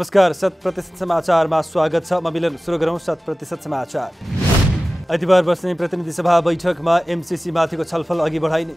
नमस्कार शत प्रतिशत समाचारमा स्वागत छ म मिलन सुरु गरौँ शत प्रतिशत समाचार। आइतबार बस्ने प्रतिनिधि सभा बैठकमा एमसिसी माथिको छलफल अघि बढाइने।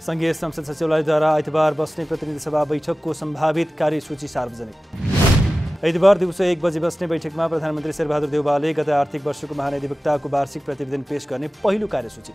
सङ्घीय संसद सचिवालयद्वारा आइतबार बस्ने प्रतिनिधि सभा बैठकको सम्भावित कार्यसूची सार्वजनिक। आइतबार दिउँसो एक बजे बस्ने बैठकमा प्रधानमन्त्री शेरबहादुर देउवाले गत आर्थिक वर्षको महाधिवक्ताको वार्षिक प्रतिवेदन पेश गर्ने पहिलो कार्यसूची।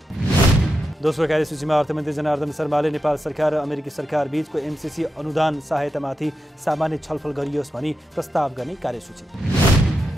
दोस्रो कार्यसूचीमा अर्थमन्त्री जनार्दन शर्माले नेपाल सरकार र अमेरिकी सरकार बीचको एमसिसी अनुदान सहायतामाथि सामान्य छलफल गरियोस् भनी प्रस्ताव गर्ने कार्यसूची।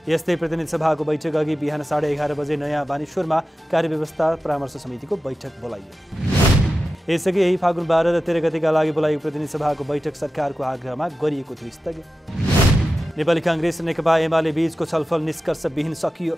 यस्तै प्रतिनिधि सभाको बैठक अघि बिहान साढे एघार बजे नयाँ बानेश्वरमा कार्यव्यवस्था परामर्श समितिको बैठक बोलाइयो। यसअघि यही फागुन बाह्र र तेह्र गतिका लागि बोलाएको प्रतिनिधि सभाको बैठक सरकारको आग्रहमा गरिएको थियो स्थगित। नेपाली काङ्ग्रेस र नेकपा एमाले बीचको छलफल निष्कर्षविहीन सकियो।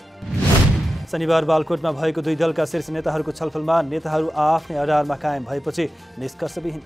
शनिबार बालकोटमा भएको दुई दलका शीर्ष नेताहरूको छलफलमा नेताहरू आफ्नै अडारमा कायम भएपछि निष्कर्षविहीन।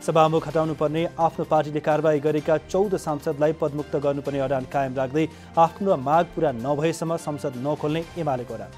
सभामुख हटाउनु पर्ने आफ्नो पार्टीले कारवाही गरेका चौध सांसदलाई पदमुक्त गर्नुपर्ने अडान कायम राख्दै आफ्नो माग पुरा नभएसम्म संसद नखोल्ने एमालेको अडान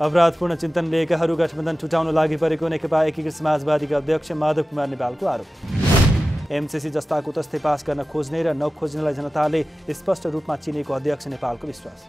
अपराधपूर्ण चिन्तन लिएकाहरू गठबन्धन छुटाउन लागि परेको नेकपा एकीकृत समाजवादीका अध्यक्ष माधव कुमार नेपालको आरोप। एमसिसी जस्ताको तस्तै पास गर्न खोज्ने र नखोज्नेलाई जनताले स्पष्ट रूपमा चिनेको अध्यक्ष नेपालको विश्वास।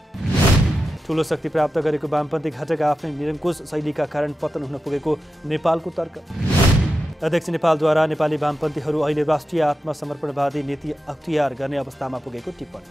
ठुलो शक्ति प्राप्त गरेको वामपन्थी घटक आफ्नै निरङ्कुश शैलीका कारण पतन हुन पुगेको नेपालको तर्क। अध्यक्ष नेपालद्वारा नेपाली वामपन्थीहरू अहिले राष्ट्रिय आत्मसमर्पणवादी नीति अख्तियार गर्ने अवस्थामा पुगेको टिप्पणी।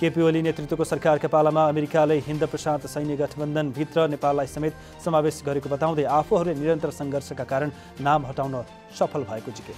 केपी ओली नेतृत्वको सरकारका पालामा अमेरिकाले हिन्द प्रशान्त सैन्य गठबन्धनभित्र नेपाललाई समेत समावेश गरेको बताउँदै आफूहरूले निरन्तर सङ्घर्षका कारण नाम हटाउन सफल भएको जिके।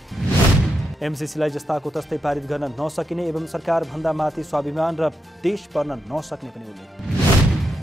एमसिसीलाई जस्ताको तस्तै पारित गर्न नसकिने एवं सरकारभन्दा माथि स्वाभिमान र देश पर्न नसक्ने पनि उल्लेख।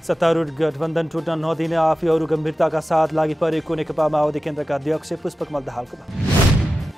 सत्तारूढ गठबन्धन टुट्न नदिने आफै अरू गम्भीरताका साथ लागि परेको नेकपा माओवादी केन्द्रका अध्यक्ष पुष्पकमल दाहालको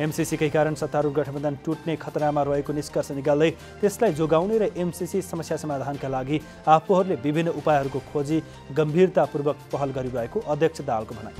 एमसिसीकै कारण सत्तारूढ गठबन्धन टुट्ने खतरामा रहेको निष्कर्ष निकाल्दै त्यसलाई जोगाउने र एमसिसी समस्या समाधानका लागि आफूहरूले विभिन्न उपायहरूको खोजी गम्भीरतापूर्वक पहल गरिरहेको अध्यक्ष दाहालको भनाइ।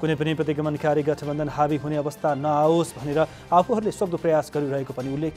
कुनै पनि प्रतिगमनकारी गठबन्धन हावी हुने अवस्था नआओस् भनेर आफूहरूले सक्दो प्रयास गरिरहेको पनि उल्लेख।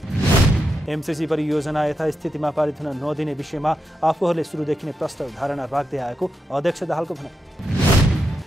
एमसिसी परियोजना यथास्थितिमा पारित हुन नदिने विषयमा आफूहरूले सुरुदेखि नै प्रष्ट धारणा राख्दै आएको अध्यक्ष दाहालको भनाइ।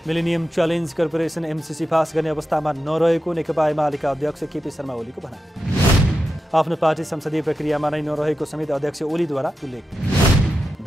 Millennium challenge corporation MCC pass गर्ने अवस्थामा नरहेको नेकपा एमालेका अध्यक्ष केपी शर्मा ओलीको भनाइ। आफ्नो पार्टी संसदीय प्रक्रियामा नै नरहेको समेत अध्यक्ष ओलीद्वारा उल्लेख।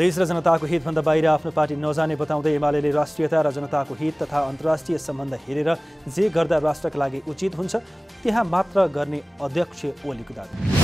देश र जनताको हितभन्दा बाहिर आफ्नो पार्टी नजाने बताउँदै एमाले राष्ट्रियता र जनताको हित तथा अन्तर्राष्ट्रिय सम्बन्ध हेरेर जे गर्दा राष्ट्रका लागि उचित हुन्छ त्यहाँ मात्र गर्ने अध्यक्ष ओलीको दावी।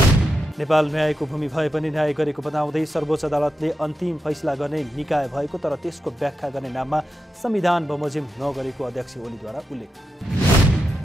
नेपाल न्यायको भूमि भए पनि न्याय गरेको बताउँदै सर्वोच्च अदालतले अन्तिम फैसला गर्ने निकाय भएको तर त्यसको व्याख्या गर्ने नाममा संविधान बमोजिम नगरेको अध्यक्ष ओलीद्वारा उल्लेख।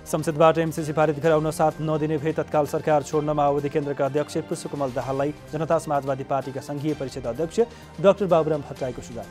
संसदबाट एमसिसी पारित गराउन साथ नदिने भए तत्काल सरकार छोड्न माओवादी केन्द्रका अध्यक्ष पुष्पकमल दाहाललाई जनता समाजवादी पार्टीका सङ्घीय परिषद अध्यक्ष डाक्टर बाबुराम भट्टराईको सुझाव।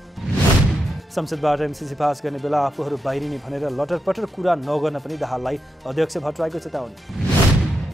संसदबाट एमसिसी पास गर्ने बेला आफूहरू बाहिरिने भनेर लटरपटर कुरा नगर्न पनि दाहाललाई अध्यक्ष भट्टराईको चेतावनी।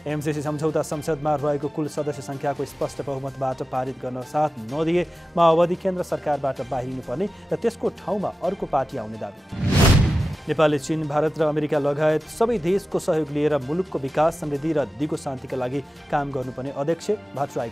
एमसिसी सम्झौता संसदमा रहेको कुल सदस्य सङ्ख्याको स्पष्ट बहुमतबाट पारित गर्न साथ नदिए माओवादी केन्द्र सरकारबाट बाहिरिनुपर्ने र त्यसको ठाउँमा अर्को पार्टी आउने दावी। नेपालले चीन भारत र अमेरिका लगायत सबै देशको सहयोग लिएर मुलुकको विकास समृद्धि र दिगो शान्तिका लागि काम गर्नुपर्ने अध्यक्ष भनाइ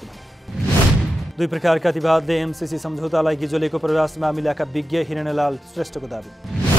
दुई प्रकारका विवादले एमसिसी सम्झौतालाई गिजोलेको परराष्ट्र मामिलाका विज्ञ हिरणलाल श्रेष्ठको दावी।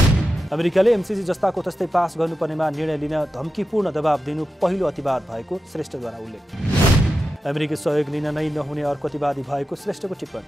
अमेरिकाले एमसिसी जस्ताको तस्तै पास गर्नुपर्नेमा निर्णय लिन धम्कीपूर्ण दबाब दिनु पहिलो अतिवाद भएको श्रेष्ठद्वारा उल्लेख। अमेरिकी सहयोग लिन नै नहुने अर्को अतिवादी भएको श्रेष्ठको टिप्पणी।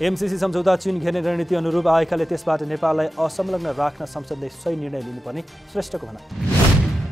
एमसिसी सम्झौता चीन घेर्ने रणनीति अनुरूप आएकाले त्यसबाट नेपाललाई असंलग्न राख्न संसदले सही निर्णय लिनुपर्ने श्रेष्ठको भनाइ।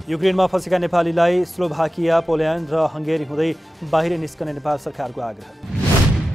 युक्रेनमा फँसेका नेपालीलाई स्लोभाकिया पोल्यान्ड र हङ्गेरी हुँदै बाहिर निस्कने नेपाल सरकारको आग्रह।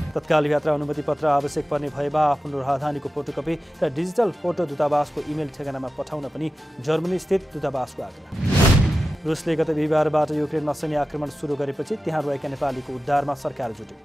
तत्काल यात्रा अनुमति पत्र आवश्यक पर्ने भएमा आफ्नो राजधानीको फोटोकपी र डिजिटल फोटो दूतावासको इमेल ठेगानामा पठाउन पनि जर्मनी स्थित दूतावासको आग्रह। रुसले गत बिहिबारबाट युक्रेनमा सैन्य आक्रमण सुरु गरेपछि त्यहाँ रहेका नेपालीको उद्धारमा सरकार जुट्यो।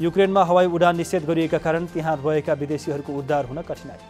युक्रेनमा हवाई उडान निषेध गरिएका कारण त्यहाँ रहेका विदेशीहरूको उद्धार हुन कठिनाई।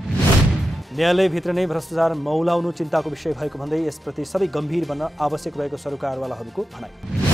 न्यायालयभित्र नै भ्रष्टाचार मौलाउनु चिन्ताको विषय भएको भन्दै यसप्रति सबै गम्भीर बन्न आवश्यक रहेको सरकारवालाहरूको भनाइ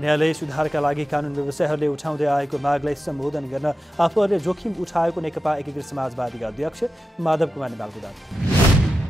न्यायालय सुधारका लागि कानुन व्यवसायहरूले उठाउँदै आएको मागलाई सम्बोधन गर्न आफूहरूले जोखिम उठाएको नेकपा एकीकृत समाजवादीका अध्यक्ष माधव कुमार दावी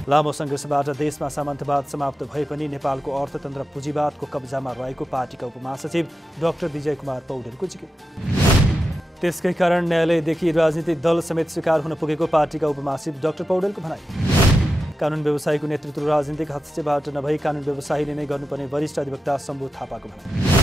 लामो सङ्घर्षबाट देशमा सामन्तवाद समाप्त भए पनि नेपालको अर्थतन्त्र पुँजीवादको कब्जामा रहेको पार्टीका उपमहासचिव डाक्टर विजय कुमार पौडेलको जिकिर त्यसकै कारण न्यायालयदेखि राजनीतिक दल समेत शिकार हुन पुगेको पार्टीका उपमहासचिव डाक्टर पौडेलको भनाइ कानुन व्यवसायीको नेतृत्व राजनीतिक हस्तक्षेपबाट नभई कानुन व्यवसायीले नै गर्नुपर्ने वरिष्ठ अधिवक्ता शम्भु थापाको भनाइ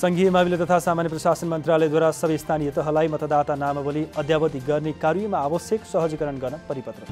सङ्घीय मामिला तथा सामान्य प्रशासन मन्त्रालयद्वारा सबै स्थानीय तहलाई मतदाता नामावली अद्यावधि गर्ने कार्यमा आवश्यक सहजीकरण गर्न परिपत्र।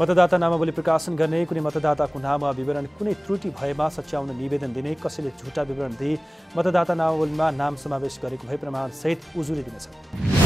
मतदाता नामावली प्रकाशन गर्ने कुनै मतदाताको नाम विवरण कुनै त्रुटि भएमा सच्याउन निवेदन दिने कसैले झुटा विवरण दिई मतदाता नामावलीमा नाम समावेश गरेको भए प्रमाणसहित उजुरी दिनेछ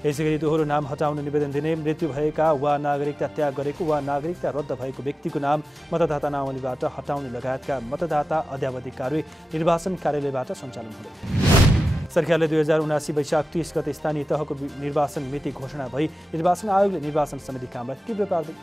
यसै गरी दोहोरो नाम हटाउन निवेदन दिने मृत्यु भएका वा नागरिकता त्याग गरेको वा नागरिकता रद्द भएको व्यक्तिको नाम मतदाता नामावलीबाट हटाउने लगायतका मतदाता अद्यावधि कार्य निर्वाचन कार्यालयबाट सञ्चालन हुने सरकारले दुई हजार उनासी वैशाख तिस गते स्थानीय तहको निर्वाचन मिति घोषणा भई निर्वाचन आयोगले निर्वाचन समिति कामलाई तीव्र पार्दै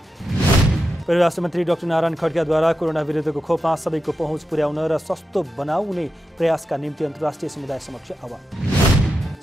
परराष्ट्र मन्त्री डाक्टर नारायण खड्काद्वारा कोरोना विरुद्धको खोपमा सबैको पहुँच पुर्याउन र सस्तो बनाउने प्रयासका निम्ति अन्तर्राष्ट्रिय समुदाय समक्ष आह्वान।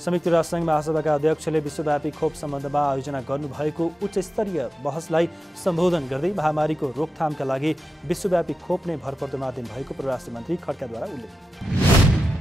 संयुक्त राष्ट्रसङ्घ महासभाका अध्यक्षले विश्वव्यापी खोप सम्बन्धमा आयोजना गर्नुभएको उच्चस्तरीय बहसलाई सम्बोधन गर्दै महामारीको रोकथामका लागि विश्वव्यापी खोप नै भरपर्दो माध्यम भएको परराष्ट्र मन्त्री खड्काद्वारा उल्लेख।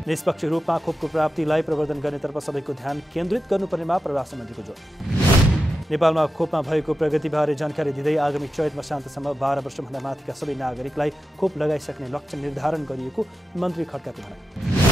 निष्पक्ष रूपमा खोपको प्राप्तिलाई प्रवर्धन गर्नेतर्फ सबैको ध्यान केन्द्रित गर्नुपर्नेमा परराष्ट्र मन्त्रीको जोड। नेपालमा खोपमा भएको प्रगतिबारे जानकारी दिँदै आगामी चैत मसान्तसम्म बाह्र वर्षभन्दा माथिका सबै नागरिकलाई खोप लगाइसक्ने लक्ष्य निर्धारण गरिएको मन्त्री खड्काको भनाइ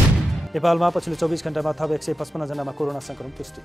नेपालमा पछिल्लो चौबिस घण्टामा थप एक सय पचपन्नजनामा कोरोना सङ्क्रमण पुष्टि।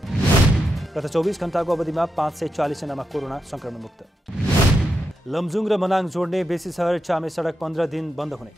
गत चौबिस घण्टाको अवधिमा पाँच सय चालिसजनामा कोरोना सङ्क्रमण मुक्त। लमजुङ र मनाङ जोड्ने बेसी सहर चामे सडक पन्ध्र दिन बन्द हुने।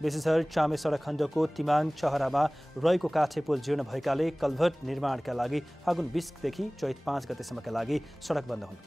विशेषर चामे सडक खण्डको तिमाङ चहरामा रहेको काठे पुल जीर्ण भएकाले कलभट निर्माणका लागि फागुन बिसदेखि चैत पाँच गतेसम्मका लागि सडक बन्द हुन्।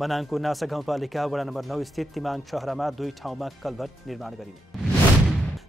मनाङको नासा गाउँपालिका वडा नम्बर नौ स्थित तिमाङ चहरामा दुई ठाउँमा कलभट निर्माण गरिने।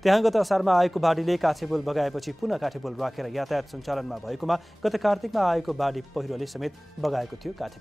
त्यहाँ गत असारमा आएको बाढीले काठे पुल बगाएपछि पुनः काठे पुल राखेर यातायात सञ्चालनमा भएकोमा गत कार्तिकमा आएको बाढी पहिरोले समेत बगाएको थियो काठे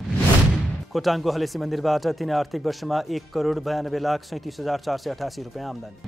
खोटाङको हलेसी मन्दिरबाट तिन आर्थिक वर्षमा एक करोड बयानब्बे लाख सैँतिस हजार चार सय अठासी रुपियाँ आम्दानी।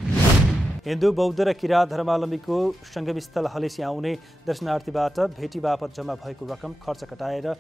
हिन्दू बौद्ध र किराँत धर्मावलम्बीको सङ्गमस्थल हलेसी आउने दर्शनार्थीबाट भेटी बापत जम्मा भएको रकम खर्च कटाएर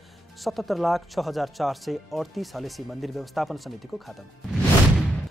सतहत्तर लाख छ हजार चार सय अडतिस हलेसी मन्दिर व्यवस्थापन समितिको खातामा।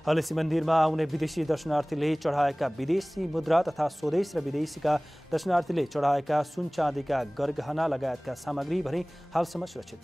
हलेसी मन्दिरमा आउने विदेशी दर्शनार्थीले चढाएका विदेशी मुद्रा तथा स्वदेश र विदेशीका दर्शनार्थीले चढाएका सुन चाँदीका गरगहना लगायतका सामग्री भने हालसम्म सुरक्षित।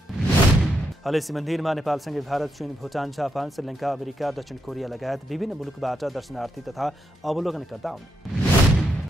हलेसी मन्दिरमा नेपालसँगै भारत, चीन, भुटान, जापान, श्रीलङ्का, अमेरिका, दक्षिण कोरिया लगायत विभिन्न मुलुकबाट दर्शनार्थी तथा अवलोकनकर्ता आउने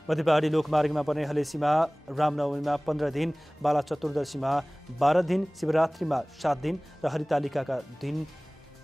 मध्य पहाडी लोकमार्गमा पर्ने हलेसीमा रामनवमीमा पन्ध्र दिन, बाला चतुर्दशीमा बाह्र दिन, शिवरात्रिमा सात दिन र हरितालिकाका दिन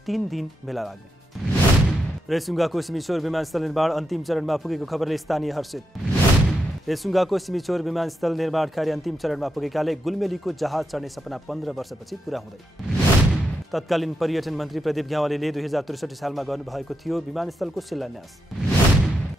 तिन दिन मेला लाग्ने। रेसुङ्गाको सिमिचोर विमानस्थल निर्माण अन्तिम चरणमा पुगेको खबरले स्थानीय हर्षित। रेसुङ्गाको सिमिचोर विमानस्थल निर्माण कार्य अन्तिम चरणमा पुगेकाले गुलमेलीको जहाज चढ्ने सपना पन्ध्र वर्षपछि पुरा हुँदै। तत्कालीन पर्यटन मन्त्री प्रदीप ग्यावालीले दुई हजार त्रिसठी सालमा गर्नुभएको थियो विमानस्थलको शिलान्यास।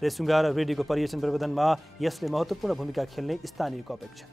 रेसुङ्गा र रेडीको पर्यटन प्रबन्धनमा यसले महत्त्वपूर्ण भूमिका खेल्ने स्थानीयको अपेक्षा।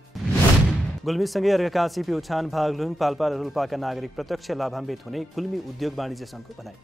गुल्मीसँगै अर्घकाँसी प्युछान भागलुङ पाल्पा र रोल्पाका नागरिक प्रत्यक्ष लाभान्वित हुने गुल्मी उद्योग वाणिज्य सङ्घको भनाइ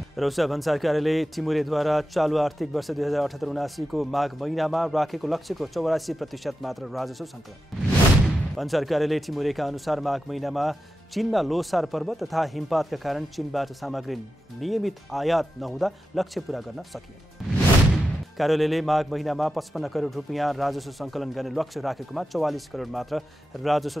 रौसा भन्सार कार्यालय टिमुरेद्वारा चालु आर्थिक वर्ष दुई हजार अठहत्तर उनासीको माघ महिनामा राखेको लक्ष्यको चौरासी प्रतिशत मात्र राजस्व सङ्कलन। भन्सार कार्यालय टिमुरेका अनुसार माघ महिनामा चिनमा लोसार पर्व तथा हिमपातका कारण चिनबाट सामग्री नियमित आयात नहुँदा लक्ष्य पुरा गर्न सकिएन। कार्यालयले माघ महिनामा पचपन्न करोड रुपियाँ राजस्व सङ्कलन गर्ने लक्ष्य राखेकोमा चौवालिस करोड मात्र राजस्व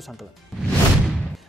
सङ्कलन।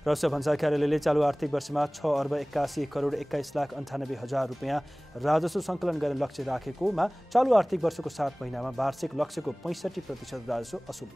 रस भन्सार कार्यालयले चालु आर्थिक वर्षमा छ अर्ब एक्कासी करोड एक्काइस लाख अन्ठानब्बे हजार रुपियाँ राजस्व सङ्कलन गर्ने लक्ष्य राखेकोमा चालु आर्थिक वर्षको सात महिनामा वार्षिक लक्ष्यको पैँसठी प्रतिशत राजस्व असुल।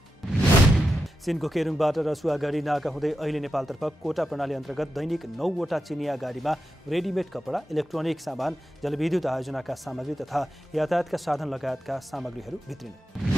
चिनको केरुङबाट रसुवा गाडी नाका हुँदै अहिले नेपालतर्फ कोटा प्रणाली अन्तर्गत दैनिक नौवटा चिनिया गाडीमा रेडिमेड कपडा इलेक्ट्रोनिक सामान जलविद्युत आयोजनाका सामग्री तथा यातायातका साधन लगायतका सामग्रीहरू भित्रिने।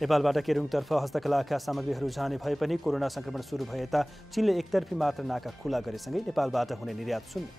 नेपालबाट केरुङतर्फ हस्तकलाका सामग्रीहरू जाने भए पनि कोरोना सङ्क्रमण सुरु भए यता चिनले एकतर्फी मात्र नाका खुला गरेसँगै नेपालबाट हुने निर्यात शून्य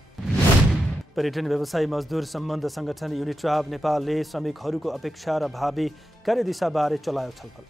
पर्यटन व्यवसायी मजदुर सम्बन्ध सङ्गठन युनिट्राभ नेपालले श्रमिकहरूको अपेक्षा र भावी कार्यदिशाबारे चलायो छलफल।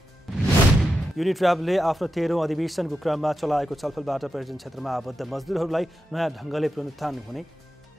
युनिट्राभले आफ्नो तेह्रौँ अधिवेशनको क्रममा चलाएको छलफलबाट पर्यटन क्षेत्रमा आबद्ध मजदुरहरूलाई नयाँ ढङ्गले पुनरुत्थान हुने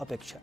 अपेक्षा।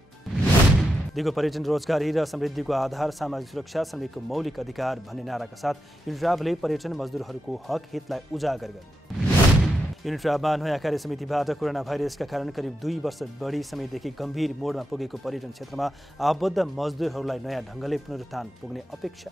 दिगो पर्यटन रोजगारी र समृद्धिको आधार सामाजिक सुरक्षा श्रमिकको मौलिक अधिकार भन्ने नाराका साथ युनिट्राभले पर्यटन मजदुरहरूको हक हितलाई उजागर गर्ने युनिट्राभमा नयाँ कार्य समितिबाट कोरोना भाइरसका कारण करिब दुई वर्ष बढी समयदेखि गम्भीर मोडमा पुगेको पर्यटन क्षेत्रमा आबद्ध मजदुरहरूलाई नयाँ ढङ्गले पुनरुत्थान पुग्ने अपेक्षा।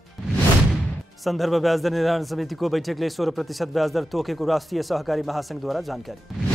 सन्दर्भ ब्याजदर निर्धारण समितिको बैठकले सोह्र प्रतिशत ब्याजदर तोकेको राष्ट्रिय सहकारी महासङ्घद्वारा जानकारी।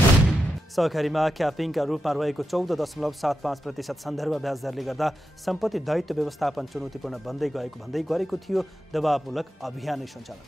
सहकारीमा क्यापिङका रूपमा रहेको चौध दशमलव सात पाँच प्रतिशत सन्दर्भ ब्याज दरले गर्दा सम्पत्ति दायित्व व्यवस्थापन चुनौतीपूर्ण बन्दै गएको भन्दै गरेको थियो दबावमूलक अभियान सञ्चालन।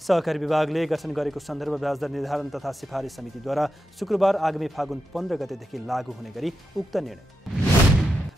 सहकारी विभागले गठन गरेको सन्दर्भ ब्याज दर निर्धारण तथा सिफारिस समितिद्वारा शुक्रबार आगामी फागुन पन्ध्र गतेदेखि लागू हुने गरी उक्त निर्णय।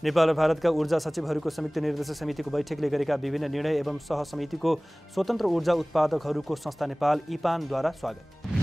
नेपाल र भारतका ऊर्जा सचिवहरूको संयुक्त निर्देशक समितिको बैठकले गरेका विभिन्न निर्णय एवं सहसमितिको स्वतन्त्र ऊर्जा उत्पादकहरूको संस्था नेपाल इपानद्वारा स्वागत।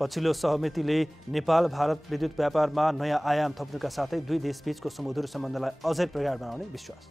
पछिल्लो सहमतिले नेपाल भारत विद्युत व्यापारमा नयाँ आयाम थप्नुका साथै दुई देशबीचको सुमधुर सम्बन्धलाई अझै प्रगाड बनाउने विश्वास।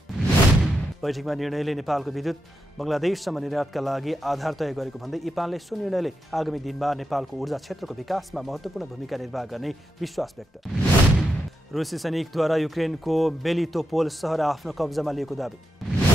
बैठकमा निर्णयले नेपालको विद्युत बङ्गलादेशसम्म निर्यातका लागि आधार तय गरेको भन्दै इपानले सो निर्णयले आगामी दिनमा नेपालको ऊर्जा क्षेत्रको विकासमा महत्त्वपूर्ण भूमिका निर्वाह गर्ने विश्वास व्यक्त। रुसी सैनिकद्वारा युक्रेनको बेलितोपोल सहर आफ्नो कब्जामा लिएको दावी।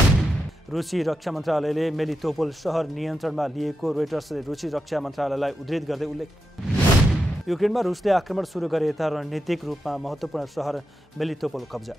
रुसी रक्षा मन्त्रालयले मेलितोपोल सहर नियन्त्रणमा लिएको रोइटर्सले रुसी रक्षा मन्त्रालयलाई उद्धित गर्दै उल्लेख युक्रेनमा रुसले आक्रमण सुरु गरे यता रणनीतिक रूपमा महत्त्वपूर्ण सहर मेलितोपोल कब्जा।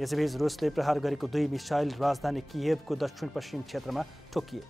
यसैबीच रुसले प्रहार गरेको दुई मिसाइल राजधानी किएभको दक्षिण पश्चिम क्षेत्रमा ठोकिए।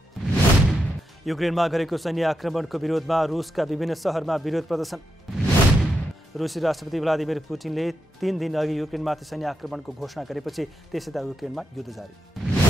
युक्रेनमा गरेको सैन्य आक्रमणको विरोधमा रुसका विभिन्न सहरमा विरोध प्रदर्शन। रुसी राष्ट्रपति व्लादिमिर पुटिनले तीन दिन अघि युक्रेनमाथि सैन्य आक्रमणको घोषणा गरेपछि त्यसै युक्रेनमा युद्ध जारी।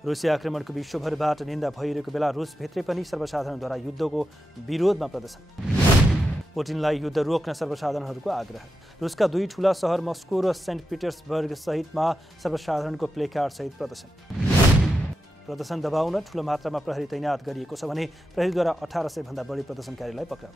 रुसी आक्रमणको विश्वभरबाट निन्दा भइरहेको बेला रुसभित्रै पनि सर्वसाधारणद्वारा युद्धको विरोधमा प्रदर्शन। पुटिनलाई युद्ध रोक्न सर्वसाधारणहरूको आग्रह। रुसका दुई ठुला सहर मस्को र सेन्ट पिटर्सबर्ग सहितमा सर्वसाधारणको प्लेकार्ड सहित प्रदर्शन। प्रदर्शन दबाउन ठुलो मात्रामा प्रहरी तैनात गरिएको छ भने प्रहरीद्वारा अठार सयभन्दा बढी प्रदर्शनकारीलाई पक्राउ।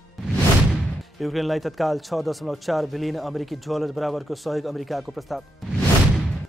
युक्रेनलाई तत्काल छ दशमलव चार बिलियन अमेरिकी डलर बराबरको सहयोग अमेरिकाको प्रस्ताव।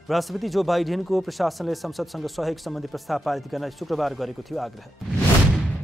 राष्ट्रपति जो बाइडेनको प्रशासनले संसदसँग सहयोग सम्बन्धी प्रस्ताव पारित गर्न शुक्रबार गरेको थियो आग्रह।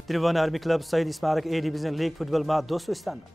त्रिभुवन आर्मी क्लब शहीद स्मारक ए डिभिजन लिग फुटबलमा दोस्रो स्थानमा।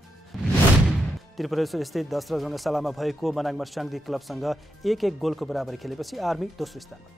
त्रिपुरेश्वर स्थित दशरथ रङ्गशालामा भएको मनाङ मर्स्याङ्दी क्लबसँग एक एक गोलको बराबरी खेलेपछि आर्मी दोस्रो स्थानमा।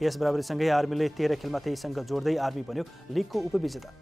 यस बराबरीसँगै आर्मीले तेह्र खेलमा अङ्क जोड्दै आर्मी बन्यो लिगको उपविजेता।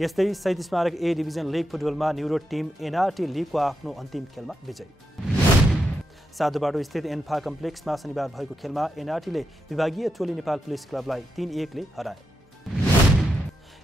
यस्तै शहीद स्मारक ए डिभिजन लिग फुटबलमा न्युरो टिम एनआरटी लिगको आफ्नो अन्तिम खेलमा विजयी। साधुबाटो स्थित एन्फा कम्प्लेक्समा शनिबार भएको खेलमा एनआरटीले विभागीय टोली नेपाल पुलिस क्लबलाई तिन एकले हराए।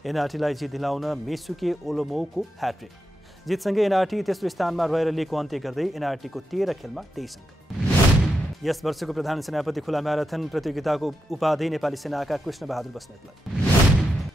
एनआरटीलाई जित दिलाउन मेसुके ओलोमोको ह्याट्रिक। जितसँगै एनआरटी तेस्रो स्थानमा रहेर लिगको अन्त्य गर्दै एनआरटीको तेह्र खेलमा तेइस अङ्क यस वर्षको प्रधान सेनापति खुला म्याराथन प्रतियोगिताको उपाधि नेपाली सेनाका कृष्णबहादुर बस्नेतलाई।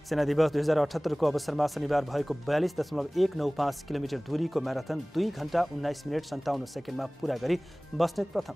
सेना दिवस दुई हजार अठहत्तरको अवसरमा शनिबार भएको बयालिस दशमलव एक नौ पाँच किलोमिटर दूरीको म्याराथन दुई घन्टा उन्नाइस मिनट सन्ताउन्न सेकेन्डमा पुरा गरी बस्नेत प्रथम।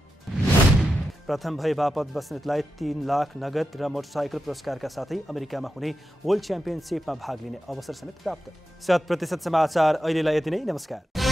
प्रथम भए बापत बस्नेतलाई तिन लाख नगद र मोटरसाइकल पुरस्कारका साथै अमेरिकामा हुने वर्ल्ड च्याम्पियनसिपमा भाग लिने अवसर समेत प्राप्त। शत प्रतिशत समाचार अहिलेलाई यति नै नमस्कार।